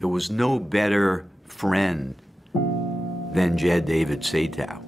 There was no better friend than Jed David Satow.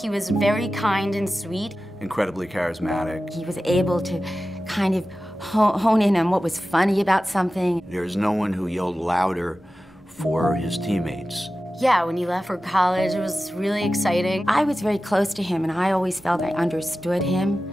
He was very kind and sweet. Incredibly charismatic. He was able to kind of hone in on what was funny about something. There's no one who yelled louder for his teammates. Yeah, when he left for college, it was really exciting. I was very close to him, and I always felt I understood him.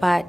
But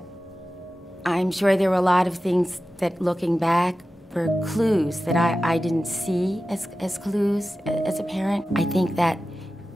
I'm sure there were a lot of things that, looking back, were clues that I, I didn't see as, as clues as a parent. I think that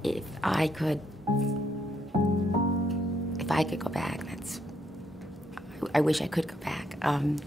if I could, if I could go back, that's, I wish I could go back. Um,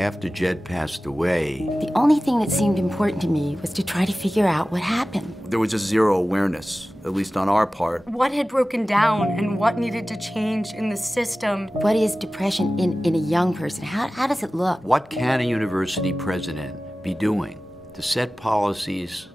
after Jed passed away. The only thing that seemed important to me was to try to figure out what happened. There was just zero awareness, at least on our part. What had broken down and what needed to change in the system? What is depression in, in a young person? How, how does it look? What can a university president be doing to set policies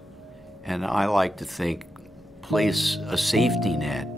and I like to think place a safety net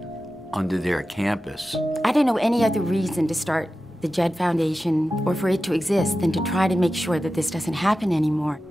under their campus? I didn't know any other reason to start the Jed Foundation or for it to exist than to try to make sure that this doesn't happen anymore.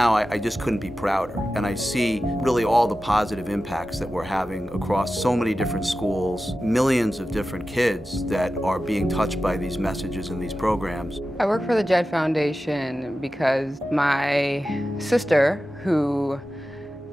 Now I, I, just couldn't be prouder. And I see really all the positive impacts that we're having across so many different schools, millions of different kids that are being touched by these messages and these programs. I work for the Jed Foundation because my sister, who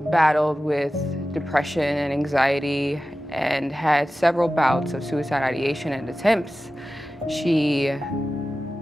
battled with depression and anxiety and had several bouts of suicide ideation and attempts, she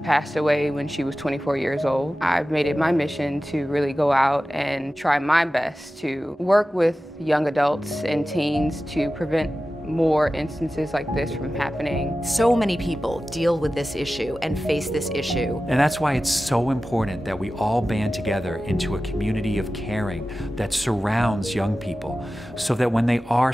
passed away when she was 24 years old. I've made it my mission to really go out and try my best to work with young adults and teens to prevent more instances like this from happening. So many people deal with this issue and face this issue. And that's why it's so important that we all band together into a community of caring that surrounds young people so that when they are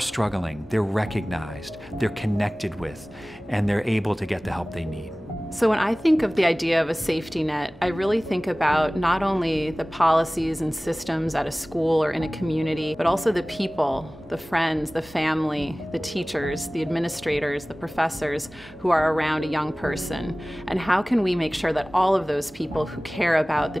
struggling, they're recognized, they're connected with, and they're able to get the help they need. So when I think of the idea of a safety net, I really think about not only the policies and systems at a school or in a community, but also the people, the friends, the family, the teachers, the administrators, the professors who are around a young person. And how can we make sure that all of those people who care about the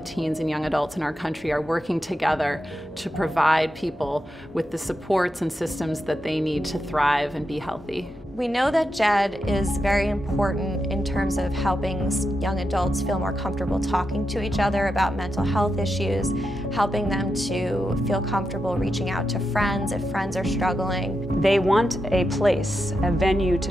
teens and young adults in our country are working together to provide people with the supports and systems that they need to thrive and be healthy? We know that JED is very important in terms of helping young adults feel more comfortable talking to each other about mental health issues, helping them to feel comfortable reaching out to friends if friends are struggling. They want a place, a venue to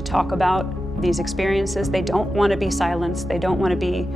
talk about these experiences. They don't want to be silenced. They don't want to be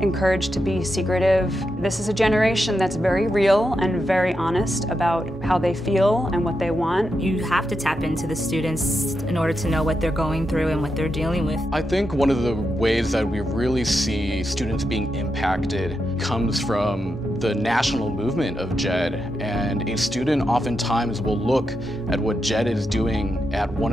encouraged to be secretive. This is a generation that's very real and very honest about how they feel and what they want. You have to tap into the students in order to know what they're going through and what they're dealing with. I think one of the ways that we really see students being impacted comes from the national movement of JED, and a student oftentimes will look at what JED is doing at one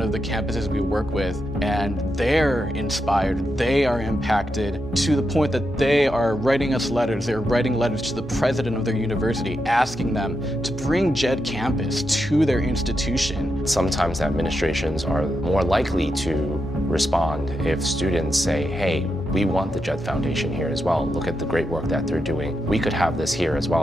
of the campuses we work with, and they're inspired, they are impacted to the point that they are writing us letters, they're writing letters to the president of their university asking them to bring JED campus to their institution. Sometimes administrations are more likely to respond if students say, hey, we want the JED Foundation here as well. Look at the great work that they're doing. We could have this here as well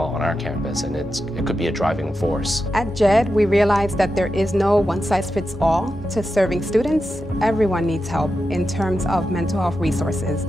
on our campus, and it's, it could be a driving force. At JED, we realize that there is no one-size-fits-all to serving students. Everyone needs help in terms of mental health resources.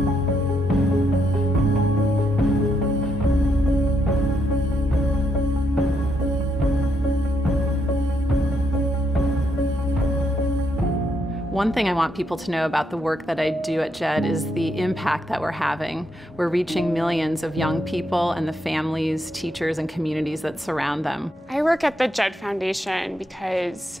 One thing I want people to know about the work that I do at JED is the impact that we're having. We're reaching millions of young people and the families, teachers, and communities that surround them. I work at the JED Foundation because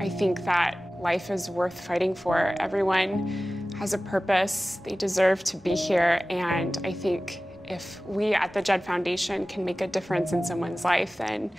I think that life is worth fighting for. Everyone has a purpose, they deserve to be here, and I think if we at the JED Foundation can make a difference in someone's life, then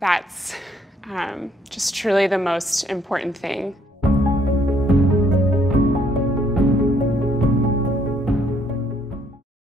that's um, just truly the most important thing.